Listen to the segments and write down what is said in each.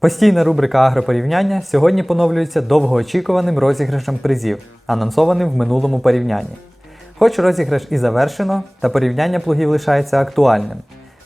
Постійна рубрика Агропорівняння сьогодні поновлюється довгоочікуваним розіграшем призів, анонсованим в минулому порівнянні. Хоч розіграш і завершено, та порівняння плугів лишається актуальним.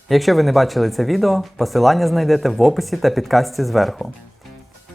Якщо ви не бачили це відео, посилання знайдете в описі та підкасті зверху.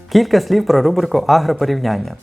Кілька слів про рубрику Агропорівняння.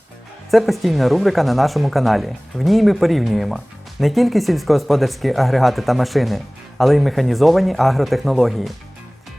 Це постійна рубрика на нашому каналі. В ній ми порівнюємо не тільки сільськогосподарські агрегати та машини, але й механізовані агротехнології.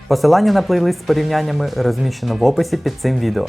Посилання на плейлист з порівняннями розміщено в описі під цим відео.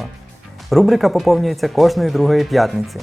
Рубрика поповнюється кожної другої п'ятниці.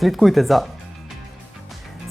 Слідкуйте за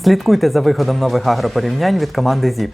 Слідкуйте за виходом нових агропорівнянь від команди ZIP.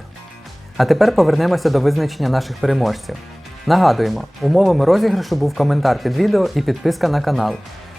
А тепер повернемося до визначення наших переможців. Нагадуємо, умовами розіграшу був коментар під відео і підписка на канал.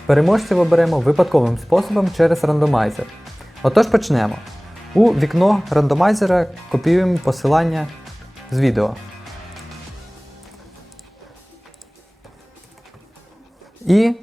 Переможців оберемо випадковим способом через рандомайзер. Отож почнемо. У вікно рандомайзера копіюємо посилання з відео. І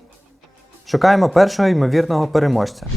шукаємо першого ймовірного переможця.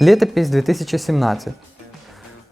Літопись 2017.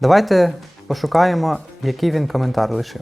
Давайте пошукаємо, який він коментар лишив.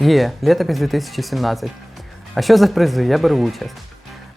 Є, літопись 2017. А що за призи? Я беру участь.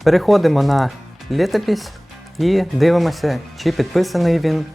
Переходимо на літопись і дивимося, чи підписаний він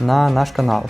на наш канал.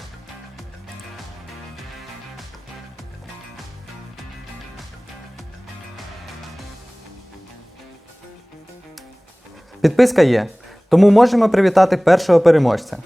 Підписка є, тому можемо привітати першого переможця.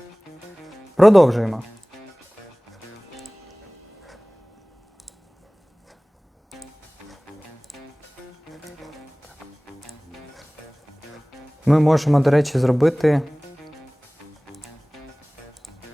Продовжуємо. Ми можемо, до речі, зробити.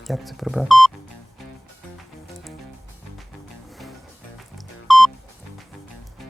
Як це прибрати?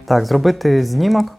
Так, зробити знімок.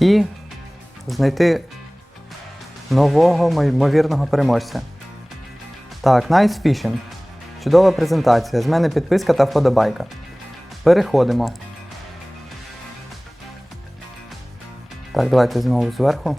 І знайти нового ймовірного переможця. Так, Nice Fishing. Чудова презентація. З мене підписка та вподобайка. Переходимо. Так, давайте знову зверху.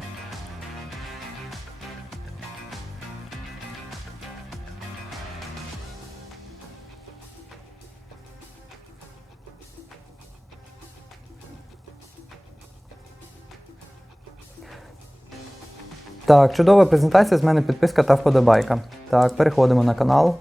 Так, чудова презентація, з мене підписка та вподобайка. Так, переходимо на канал.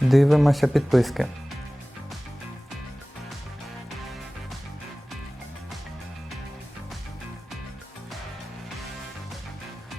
Дивимося підписки.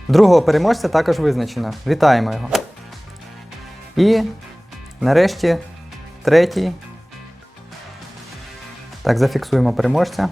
Другого переможця також визначено. Вітаємо його. І нарешті третій. Так, зафіксуємо переможця.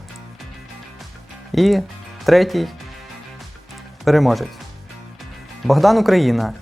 І третій переможець. Богдан Україна.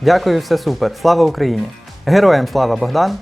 Дякую, все супер. Слава Україні! Героям слава Богдан.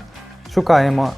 Шукаємо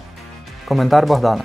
коментар Богдана.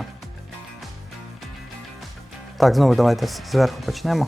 Так, знову давайте зверху почнемо.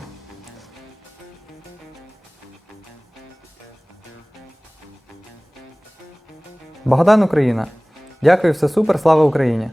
Богдан Україна. Дякую, все супер, слава Україні!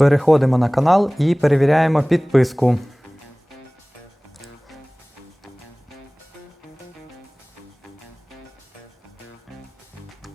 Переходимо на канал і перевіряємо підписку.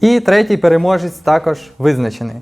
І третій переможець також визначений.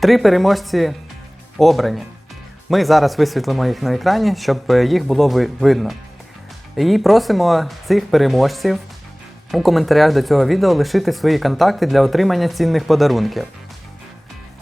Три переможці обрані. Ми зараз висвітлимо їх на екрані, щоб е, їх було видно. І просимо цих переможців у коментарях до цього відео лишити свої контакти для отримання цінних подарунків.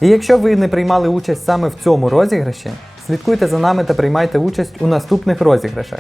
І якщо ви не приймали участь саме в цьому розіграші, слідкуйте за нами та приймайте участь у наступних розіграшах.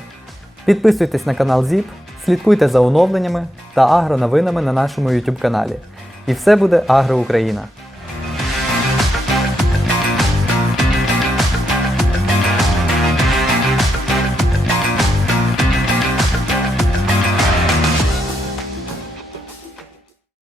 Підписуйтесь на канал ZIP, слідкуйте за оновленнями та агроновинами на нашому YouTube каналі. І все буде Агро Україна!